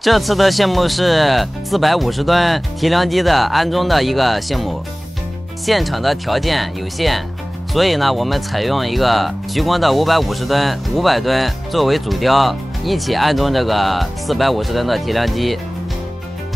这次的项目是四百五十吨提梁机的安装的一个项目，现场的条件有限，所以呢，我们采用一个徐光的五百五十吨、五百吨作为主雕，一起安装这个四百五十吨的提梁机。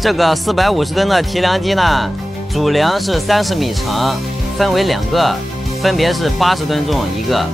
这个四百五十吨的提梁机呢，主梁是三十米长，分为两个，分别是八十吨重一个，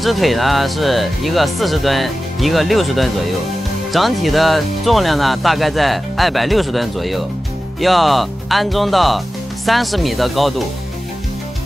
支腿呢是一个四十吨，一个六十吨左右。整体的重量呢，大概在二百六十吨左右，要安装到三十米的高度。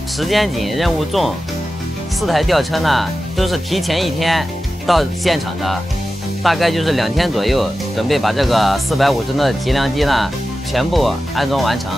时间紧，任务重，四台吊车呢都是提前一天到现场的，大概就是两天左右，准备把这个四百五十吨的提梁机呢全部安装完成。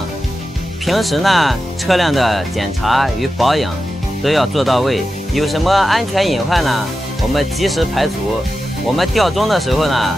平时呢，车辆的检查与保养都要做到位，有什么安全隐患呢，我们及时排除。我们吊装的时候呢，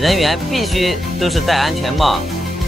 人员必须都是戴安全帽，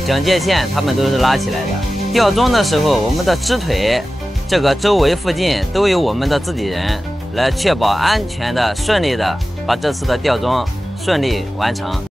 警戒线他们都是拉起来的。吊装的时候，我们的支腿这个周围附近都有我们的自己人来确保安全的、顺利的把这次的吊装顺利完成。